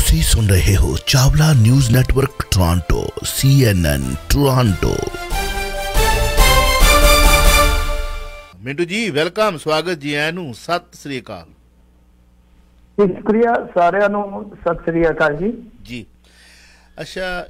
ਤੁਸੀਂ ਸੁਣ ਰਹੇ ਹੋ Chawla news network Toronto CNN Toronto. Mintu ji welcome ਸਵਾਗਤ ਜੀ ਆਇਆਂ ਨੂੰ। ਸਤਿ ਸ੍ਰੀ ਅਕਾਲ। ਸ਼ੁਕਰੀਆ ਸਾਰਿਆਂ ਨੂੰ। ਸਤਿ ਸ੍ਰੀ ਅਕਾਲ ਜੀ। ਜੀ। ਅੱਛਾ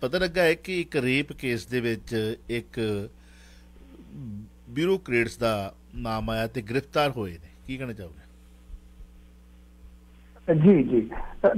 ਪਤਾ ਲੱਗਾ ਹੈ ਕਿ ਇੱਕ ਰੇਪ ਕੇਸ ਦੇ ਵਿੱਚ ਇੱਕ ਬਿਊਰੋਕਰੇਟਸ ਦਾ ਨਾਮ ਆਇਆ ਤੇ ਗ੍ਰਿਫਤਾਰ ਹੋਏ ਨੇ। ਕੀ ਕਹਿਣਾ ਚਾਹੋਗੇ? ਜੀ ਜੀ।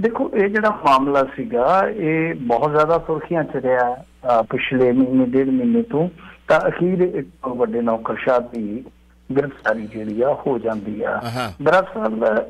ਦੇਖੋ ਇਹ ਜਿਹੜਾ ਮਾਮਲਾ ਸੀਗਾ ਇਹ ਬਹੁਤ ਜ਼ਿਆਦਾ ਸੁਰਖੀਆਂ ਚ ਰਿਹਾ ਪਿਛਲੇ ਮਹੀਨੇ ਡੇਢ ਮਹੀਨੇ ਤੋਂ। ਤਾਂ ਅਖੀਰ ਇੱਕ ਵੱਡੇ ਨੌਕਰਸ਼ਾਹ ਦੀ ਗ੍ਰਿਫਤਾਰੀ ਜਿਹੜੀ ਆ ਹੋ ਜਾਂਦੀ ਆ। ਦਰਅਸਲ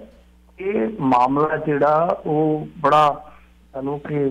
ਇਹ ਮਾਮਲਾ ਜਿਹੜਾ ਉਹ ਬੜਾ ਸਾਨੂੰ ਕਿ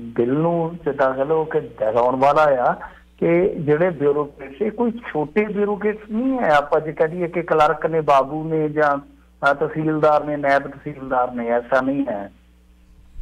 ਦਿਲ ਨੂੰ ਜਿੱਦਾਂ ਕਹ ਲਓ ਕਿ ਦਹਿਲਾਉਣ ਵਾਲਾ ਆ ਕਿ ਜਿਹੜੇ ਬਿਊਰੋਕਰੇਟਸ ਇਹ ਕੋਈ ਛੋਟੇ ਬਿਊਰੋਕਰੇਟਸ ਨਹੀਂ ਹੈ। ਆਪਾਂ ਜੇ ਕਹੀਏ ਕਿ ਕਲਰਕ ਨੇ ਬਾਬੂ ਨੇ ਜਾਂ ਤਹਿਸੀਲਦਾਰ ਨੇ, ਨਾਇਬ ਤਹਿਸੀਲਦਾਰ ਨੇ, ਐਸਾ ਨਹੀਂ ਹੈ।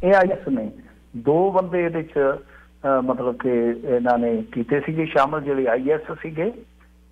ਇਹ ਆਈਐਸ ਨੇ। ਦੋ ਬੰਦੇ ਇਹਦੇ ਚ ਮਤਲਬ ਕਿ ਇਹਨਾਂ ਨੇ ਕੀਤੇ ਸੀਗੇ, ਸ਼ਾਮਲ ਜਿਹੜੇ ਆਈਐਸ ਸੀਗੇ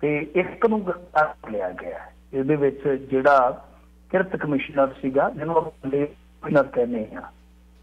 ਤੇ ਇੱਕ ਨੂੰ ਗ੍ਰਿਫਤਾਰ ਲਿਆ ਗਿਆ। ਇਹਦੇ ਵਿੱਚ ਜਿਹੜਾ ਕਿਰਤ ਕਮਿਸ਼ਨਰ ਸੀਗਾ, ਜਿਹਨੂੰ ਆਪਾਂ ਕਮਿਸ਼ਨਰ ਕਹਿੰਦੇ ਆ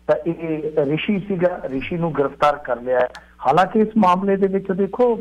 ਤਾਂ ਇਹ ਰਿਸ਼ੀ ਸੀਗਾ, ਰਿਸ਼ੀ ਨੂੰ ਗ੍ਰਿਫਤਾਰ ਕਰ ਲਿਆ। ਹਾਲਾਂਕਿ ਇਸ ਮਾਮਲੇ ਦੇ ਵਿੱਚ ਦੇਖੋ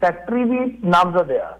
ਸੈਕਟਰੀ ਵੀ ਨਾਮਜ਼ਦ ਆ।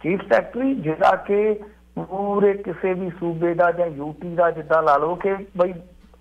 ਚੀਫ ਸੈਕਟਰੀ ਜਿਹੜਾ ਕਿ ਪੂਰੇ ਕਿਸੇ ਵੀ ਸੂਬੇ ਦਾ ਜਾਂ ਯੂਟੀ ਦਾ ਜਿੱਦਾਂ ਲਾ ਲਓ ਕਿ ਬਈ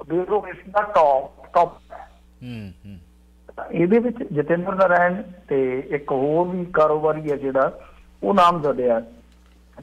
ਬਿਊਰੋਕ੍ਰੇਸੀ ਦਾ ਟੌਪ ਟੌਪ ਹੂੰ। ਹੂੰ ਇਹਦੇ ਵਿੱਚ ਜਤਿੰਦਰ ਨਾਰਾਇਣ ਤੇ ਇੱਕ ਹੋਰ ਵੀ ਕਾਰੋਬਾਰੀ ਹੈ ਜਿਹੜਾ ਉਹ ਨਾਮਜ਼ਦ ਆ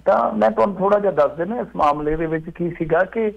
ਤਾਂ ਮੈਂ ਤੁਹਾਨੂੰ ਥੋੜਾ ਜਿਹਾ ਦੱਸ ਦਿੰਦਾ ਇਸ ਮਾਮਲੇ ਦੇ ਵਿੱਚ ਕੀ ਸੀਗਾ ਕਿ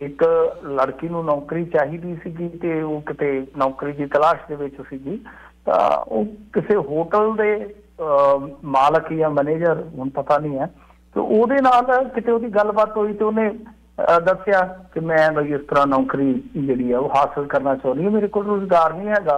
ਇੱਕ ਲੜਕੀ ਨੂੰ ਨੌਕਰੀ ਚਾਹੀਦੀ ਸੀਗੀ ਤੇ ਉਹ ਕਿਤੇ ਨੌਕਰੀ ਦੀ ਤਲਾਸ਼ ਦੇ ਵਿੱਚ ਸੀਗੀ। ਤਾਂ ਉਹ ਕਿਸੇ ਹੋਟਲ ਦੇ ਮਾਲਕ ਜਾਂ ਮੈਨੇਜਰ ਹੁਣ ਪਤਾ ਨਹੀਂ ਹੈ ਤੇ ਉਹਦੇ ਨਾਲ ਕਿਤੇ ਉਹਦੀ ਗੱਲਬਾਤ ਹੋਈ ਤੇ ਉਹਨੇ ਦੱਸਿਆ ਕਿ ਮੈਂ ਬਈ ਇਸ ਤਰ੍ਹਾਂ ਨੌਕਰੀ ਜਿਹੜੀ ਆ ਉਹ ਹਾਸਲ ਕਰਨਾ ਚਾਹੁੰਦੀ ਹਾਂ ਮੇਰੇ ਕੋਲ ਰੋਜ਼ਗਾਰ ਨਹੀਂ ਹੈਗਾ।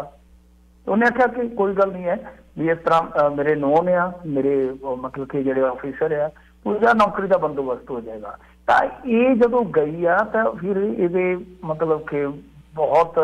ਉਹਨੇ ਆਖਿਆ ਕਿ ਕੋਈ ਗੱਲ ਨਹੀਂ ਹੈ ਵੀ ਇਸ ਤਰ੍ਹਾਂ ਅਹ, ਮੇਰੇ ਨੋਨ ਆ ਮੇਰੇ ਮਤਲਬ ਕਿ ਜਿਹੜੇ ਆਫੀਸਰ ਆ ਉਹਦਾ ਨੌਕਰੀ ਦਾ ਬੰਦੋਬਸਤ ਹੋ ਜਾਏਗਾ। ਤਾਂ ਇਹ ਜਦੋਂ ਗਈ ਆ ਤਾਂ ਫਿਰ ਇਹਦੇ ਮਤਲਬ ਕਿ ਬਹੁਤ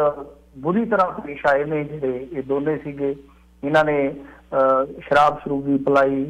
ਬੁਰੀ ਤਰ੍ਹਾਂ ਪੇਸ਼ ਆਏ ਨੇ ਜਿਹੜੇ ਇਹ ਦੋਨੇ ਸੀਗੇ। ਇਹਨਾਂ ਨੇ ਅਹ, ਸ਼ਰਾਬ ਸ਼ਰੂਬ ਵੀ ਪਲਾਈ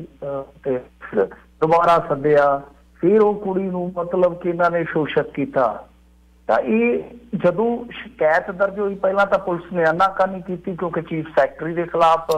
ਤੇ ਫਿਰ ਦੁਬਾਰਾ ਸੱਦਿਆ। ਫਿਰ ਉਹ ਕੁੜੀ ਨੂੰ ਮਤਲਬ ਕਿ ਇਹਨਾਂ ਨੇ ਸ਼ੋਸ਼ਤ ਕੀਤਾ। ਤਾਂ ਇਹ ਜਦੋਂ ਸ਼ਿਕਾਇਤ ਦਰਜ ਹੋਈ ਪਹਿਲਾਂ ਤਾਂ ਪੁਲਿਸ ਨੇ ਆਨਾਕਾਨੀ ਕੀਤੀ ਕਿਉਂਕਿ ਚੀਫ ਸੈਕਟਰੀ ਦੇ ਖਿਲਾਫ।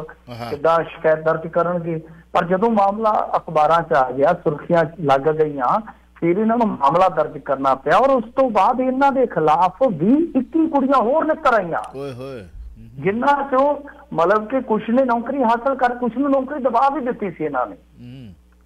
ਕਿੱਦਾਂ ਸ਼ਿਕਾਇਤ ਦਰਜ ਕਰਨਗੇ। ਪਰ ਜਦੋਂ ਮਾਮਲਾ ਅਖਬਾਰਾਂ 'ਚ ਆ ਗਿਆ ਸੁਰਖੀਆਂ ਲੱਗ ਗਈਆਂ ਫਿਰ ਇਹਨਾਂ ਨੂੰ ਮਾਮਲਾ ਦਰਜ ਕਰਨਾ ਪਿਆ ਔਰ ਉਸ ਤੋਂ ਬਾਅਦ ਇਹਨਾਂ ਦੇ ਖਿਲਾਫ 20 21 ਕੁੜੀਆਂ ਹੋਰ ਨਿਕਲ ਆਈਆਂ। ਓਏ ਹੋਏ। ਜਿਨ੍ਹਾਂ 'ਚੋਂ ਮਤਲਬ ਕਿ ਕੁਝ ਨੇ ਨੌਕਰੀ ਹਾਸਲ ਕਰ ਕੁਝ ਨੂੰ ਨੌਕਰੀ ਦਬਾ ਵੀ ਦਿੱਤੀ ਸੀ ਇਹਨਾਂ ਨੇ।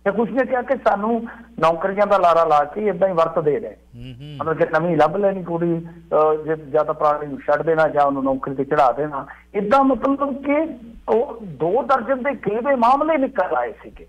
ਤੇ ਕੁਝ ਨੇ ਕਿਹਾ ਕਿ ਸਾਨੂੰ ਨੌਕਰੀਆਂ ਦਾ ਲਾਰਾ ਲਾ ਕੇ ਇਦਾਂ ਹੀ ਵਰਤ ਦੇ ਰਹੇ। ਹੂੰ ਹੂੰ। ਮਤਲਬ ਕਿ ਨਵੀਂ ਲੱਭ ਲੈਣੀ ਕੁੜੀ ਅਹ, ਜੇ ਜਾਂ ਤਾਂ ਪੁਰਾਣੀ ਨੂੰ ਛੱਡ ਦੇਣਾ ਜਾਂ ਉਹਨੂੰ ਨੌਕਰੀ ਤੇ ਚੜਾ ਦੇਣਾ ਇਦਾਂ ਮਤਲਬ ਕਿ ਉਹ ਦੋ ਦਰਜਨ ਦੇ ਕੇਵੇ ਮਾਮਲੇ ਨਿਕਲ ਆਏ ਸੀਗੇ।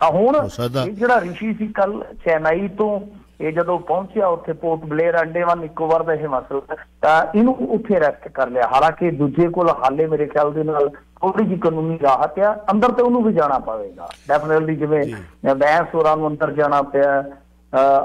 ਤਾਂ ਹੁਣ ਜਿਹੜਾ ਰਿਸ਼ੀ ਸੀ ਕੱਲ ਚੇਨਈ ਤੋਂ ਇਹ ਜਦੋਂ ਪਹੁੰਚਿਆ ਉੱਥੇ ਪੋਰਟ ਬਲੇਅਰ ਅੰਡੇਮਾਨ ਨਿਕੋਬਾਰ ਦਾ ਇਹ ਮਸਲਾ ਤਾਂ ਇਹਨੂੰ ਉੱਥੇ ਅਰੈਸਟ ਕਰ ਲਿਆ। ਹਾਲਾਂਕਿ ਦੂਜੇ ਕੋਲ ਹਾਲੇ ਮੇਰੇ ਖਿਆਲ ਦੇ ਨਾਲ ਥੋੜੀ ਜਿਹੀ ਕਾਨੂੰਨੀ ਰਾਹਤ ਆ। ਅੰਦਰ ਤੇ ਉਹਨੂੰ ਵੀ ਜਾਣਾ ਪਵੇਗਾ। ਡੈਫੀਨਿਟਲੀ ਜਿਵੇਂ ਜੀ। ਬੈਂਸ ਹੋਰਾਂ ਨੂੰ ਅੰਦਰ ਜਾਣਾ ਪਿਆ।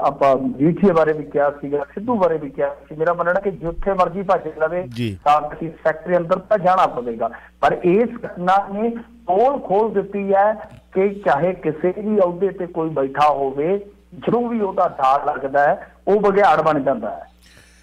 ਆਪਾਂ ਜੀਠੀਏ ਬਾਰੇ ਵੀ ਕਿਹਾ ਸੀਗਾ ਸਿੱਧੂ ਬਾਰੇ ਵੀ ਕਿਹਾ ਸੀ। ਮੇਰਾ ਮੰਨਣਾ ਕਿ ਜਿੱਥੇ ਮਰਜ਼ੀ ਭੱਜ ਲਵੇ ਜੀ। ਸਾਡੀ ਫੈਕਟਰੀ ਅੰਦਰ ਤਾਂ ਜਾਣਾ ਪਵੇਗਾ। ਪਰ ਇਸ ਘਟਨਾ ਨੇ ਪੋਲ ਖੋਲ ਦਿੱਤੀ ਹੈ ਕਿ ਚਾਹੇ ਕਿਸੇ ਵੀ ਅਹੁਦੇ ਤੇ ਕੋਈ ਬੈਠਾ ਹੋਵੇ ਜਦੋਂ ਵੀ ਉਹਦਾ ਢਾਲ ਲੱਗਦਾ ਹੈ ਉਹ ਬਗਿਆੜ ਬਣ ਜਾਂਦਾ ਹੈ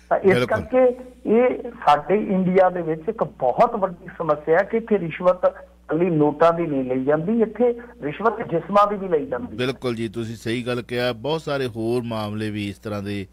ਤਾਂ ਇਸ। ਕਰਕੇ ਇਹ ਸਾਡੇ ਇੰਡੀਆ ਦੇ ਵਿੱਚ ਇੱਕ ਬਹੁਤ ਵੱਡੀ ਸਮੱਸਿਆ ਹੈ ਕਿ ਇੱਥੇ ਰਿਸ਼ਵਤ ਕੱਲੀ ਨੋਟਾਂ ਦੀ ਨਹੀਂ ਲਈ ਜਾਂਦੀ ਇੱਥੇ ਰਿਸ਼ਵਤ ਜਿਸਮਾਂ ਦੀ ਵੀ ਲਈ ਜਾਂਦੀ ਬਿਲਕੁਲ ਜੀ ਤੁਸੀਂ ਸਹੀ ਗੱਲ ਕਿਹਾ ਬਹੁਤ ਸਾਰੇ ਹੋਰ ਮਾਮਲੇ ਵੀ ਇਸ ਤਰ੍ਹਾਂ ਦੇ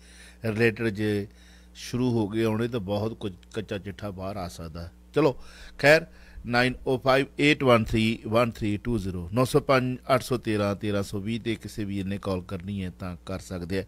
ਰਿਲੇਟਡ ਜੇ ਸ਼ੁਰੂ ਹੋ ਗਏ ਆਉਣੇ ਤਾਂ ਬਹੁਤ ਕੁਝ ਕੱਚਾ ਚਿੱਠਾ ਬਾਹਰ ਆ ਸਕਦਾ। ਚਲੋ ਖੈਰ 9058131320 905 813 1320 ਤੇ ਕਿਸੇ ਵੀ ਨੇ ਕਾਲ ਕਰਨੀ ਹੈ ਤਾਂ ਕਰ ਸਕਦੇ ਆ।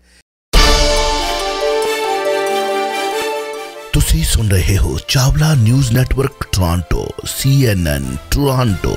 ਤੁਸੀਂ ਸੁਣ ਰਹੇ ਹੋ Chawla news network Toronto CNN Toronto.